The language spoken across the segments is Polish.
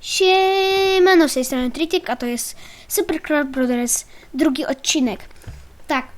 Siemano, z tej strony Tritik, a to jest Super Brothers, drugi odcinek. Tak.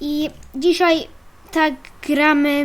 I dzisiaj tak gramy.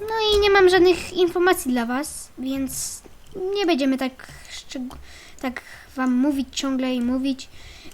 No i nie mam żadnych informacji dla Was, więc nie będziemy tak tak Wam mówić ciągle i mówić,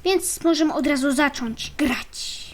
więc możemy od razu zacząć grać.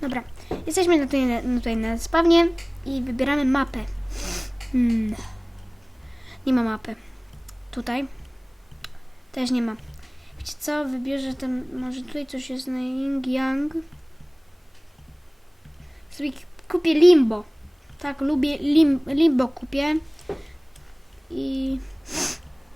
Dobra, jesteśmy na tutaj, na, tutaj na spawnie i wybieramy mapę. Hmm. Nie ma mapy. Tutaj. Też nie ma. Wiecie co? Wybierze tam, może tutaj coś jest na Ying Yang. Sobie kupię Limbo. Tak, lubię lim, Limbo kupię. I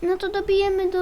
no to dobijemy do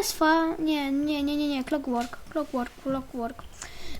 Esfa. Nie, nie, nie, nie, nie. Clockwork, Clockwork, Clockwork.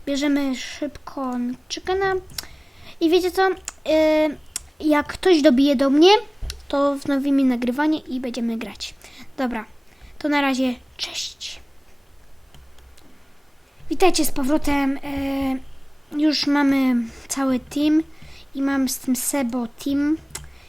Bierzemy szybko chickena. I wiecie co? Yy, jak ktoś dobije do mnie, to wznowimy nagrywanie i będziemy grać. Dobra, to na razie cześć. Witajcie z powrotem. E, już mamy cały team i mam z tym Sebo team,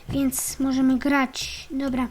więc możemy grać. Dobra,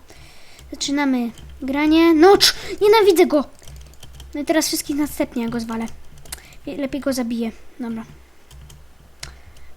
zaczynamy granie. Nocz! Nienawidzę go! No i teraz wszystkich następnie go zwalę. Lepiej go zabiję. Dobra.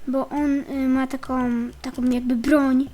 Bo on y, ma taką, taką jakby broń,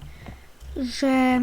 że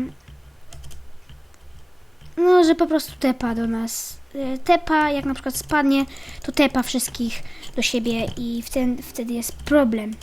no, że po prostu tepa do nas. Y, Tepa, jak na przykład spadnie, to tepa wszystkich do siebie i wtedy, wtedy jest problem.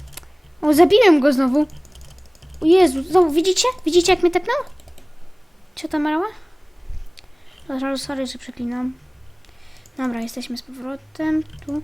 O, zabiłem go znowu. O Jezu, znowu, widzicie? Widzicie jak mnie tepnął? Ciota Marała? Dobra, sorry, że przeklinam. Dobra, jesteśmy z powrotem. Tu.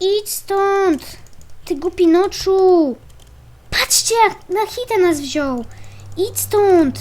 Idź stąd! Ty głupi noczu! Patrzcie, jak na hitę nas wziął! Idź stąd!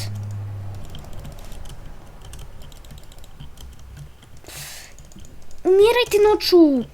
Umieraj ty noczu!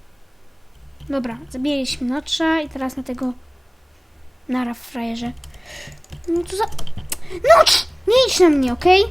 Dobra, zabiliśmy nocza i teraz na tego nara w. No co za... Nocz! Nie idź na mnie, okej?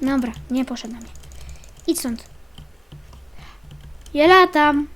Dobra, nie poszedł na mnie. Idź stąd. Ja latam.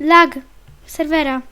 Lag serwera.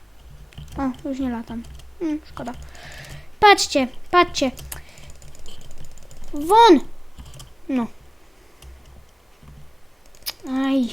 O, już nie latam. Hmm, szkoda. Patrzcie, patrzcie. Won! No. Aj.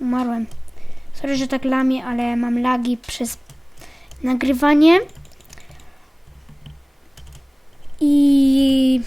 Umarłem. Sorry, że tak lamię, ale mam lagi przez nagrywanie. I...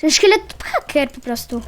Ten szkielet to haker po prostu.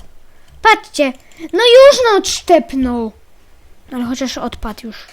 Patrzcie. No już no odszczepnął. Ale chociaż odpadł już.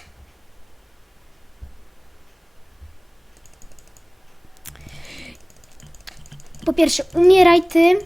Po pierwsze, umieraj ty.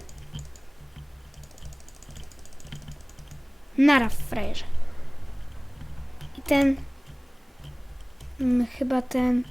Nara frajerze. I ten... mm, chyba ten...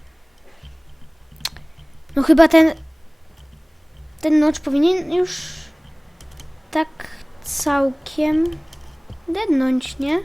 No chyba ten... Ten nocz powinien już... Tak całkiem... Dednąć, nie?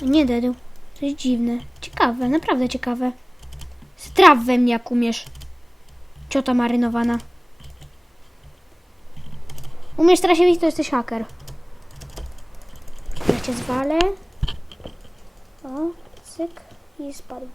Nie dedł. To jest dziwne. Ciekawe, naprawdę ciekawe. Straw we mnie jak umiesz. Ciota marynowana. Umiesz trafić, to jesteś haker. Cię zwalę. O, cyk. I spadł.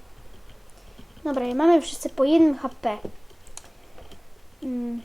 Dobra, i mamy wszyscy po jednym HP. Mm.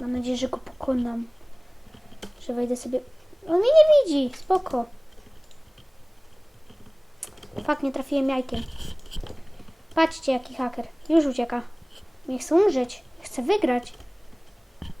Mam nadzieję, że go pokonam. Że wejdę sobie... On mnie nie widzi. Spoko. Fakt, nie trafiłem jajkiem. Patrzcie, jaki haker. Już ucieka. Nie chce umrzeć. Chce wygrać.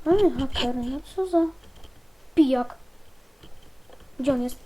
Ale haker, no co za pijak. Gdzie on jest?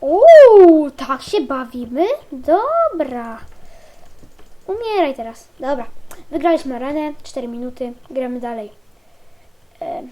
Uuu, tak się bawimy? Dobra. Umieraj teraz. Dobra. Wygraliśmy arenę. 4 minuty. Gramy dalej. E,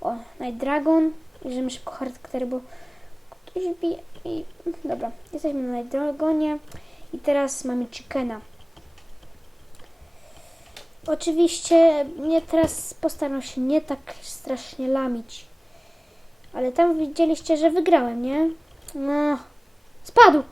o, Night Dragon. Bierzemy szybko charaktery, bo ktoś bije. I, dobra, jesteśmy na Night Dragonie. I teraz mamy chickena. Oczywiście nie teraz postaram się nie tak strasznie lamić. Ale tam widzieliście, że wygrałem, nie? No. Spadł!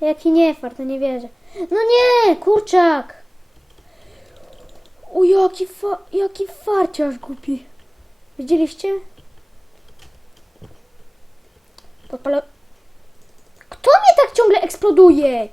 Jaki niefart, no nie wierzę. No nie, kurczak! O, jaki, fa jaki farciarz głupi. Widzieliście? Podpalę... Kto mnie tak ciągle eksploduje?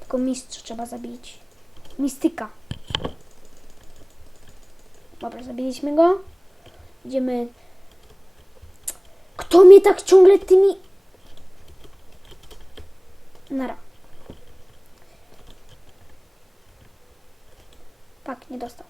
Tylko mistrz trzeba zabić. Mistyka. Dobra, zabiliśmy go. Idziemy. Kto mnie tak ciągle tymi... Nara. Tak, nie dostał.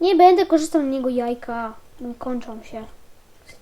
Nie będę korzystał na niego jajka. No, kończą się.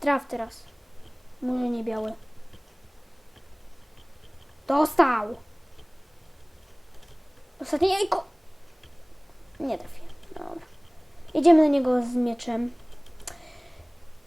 Traf teraz. Może nie biały. Dostał! Ostatnie jajko! Nie trafię. Dobra. Jedziemy na niego z mieczem.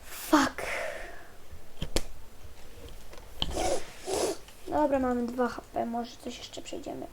Fuck. Dobra, mamy 2 HP. Może coś jeszcze przejdziemy.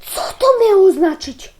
Co to miało znaczyć?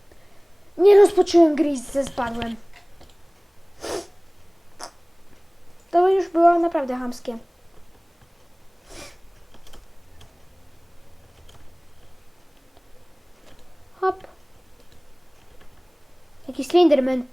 Nie rozpocząłem gry i spadłem. To już było naprawdę hamskie. Jaki Slenderman.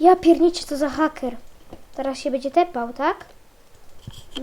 Ja piernicie, co za haker. Teraz się będzie tepał, tak?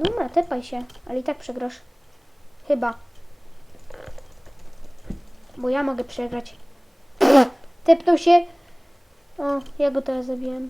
Dobra, tepaj się, ale i tak przegrasz. Chyba. Bo ja mogę przegrać. Tepnął się. O, ja go teraz zabiłem.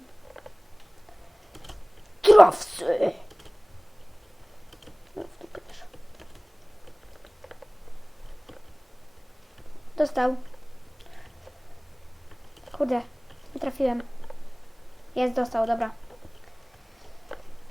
Trafcy! No, w dupę też. Dostał. Kurde, nie trafiłem. Jest, dostał, dobra.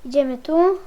Idziemy tu.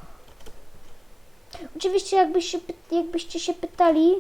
Oczywiście, jakbyście, jakbyście się pytali,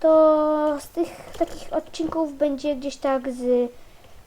to z tych takich odcinków będzie gdzieś tak z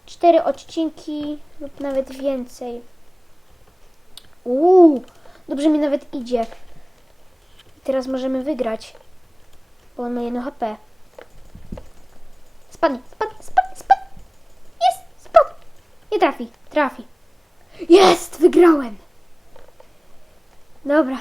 cztery odcinki lub nawet więcej. Uuu, dobrze mi nawet idzie. Teraz możemy wygrać, bo on ma jedno HP. Spadnie, spadnie, spadnie, spadnie. Jest, spadł. Nie trafi, trafi. Jest, wygrałem. Dobra,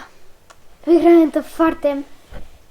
wygrałem to fartem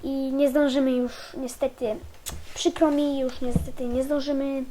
i nie zdążymy już niestety, przykro mi, już niestety nie zdążymy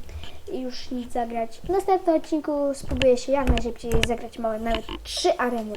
już nic zagrać. W następnym odcinku spróbuję się jak najszybciej zagrać małe, nawet trzy areny.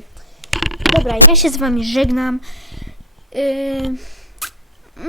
Dobra, ja się z wami żegnam. Yy,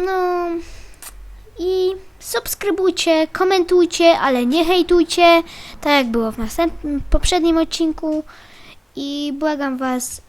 no i subskrybujcie, komentujcie, ale nie hejtujcie, tak jak było w następnym, poprzednim odcinku. I błagam was,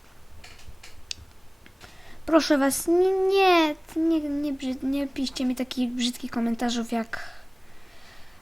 proszę was, nie, nie, nie, nie, piszcie mi takich brzydkich komentarzów jak...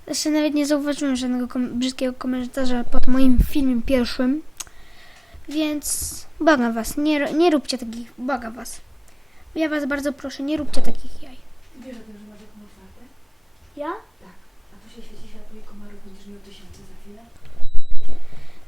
Jeszcze nawet nie zauważyłem żadnego kom- brzydkiego komentarza pod moim filmem pierwszym. Więc błagam was, nie, nie róbcie takich, błagam was. Ja was bardzo proszę, nie róbcie takich jaj. Wiesz o tym, że masz okno otwarte? Ja? A tu się świeci światło i komarów będziesz miał tysiące za chwilę?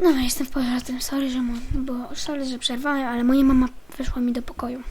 No, jestem w powrotem. Sorry, że, mo- bo, sorry, że przerwałem, ale moja mama weszła mi do pokoju.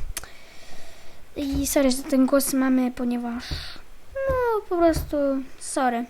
I sorry, że ten głos mamy, ponieważ no po prostu sorry.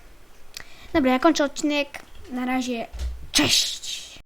Dobra, ja kończę odcinek. Na razie, cześć!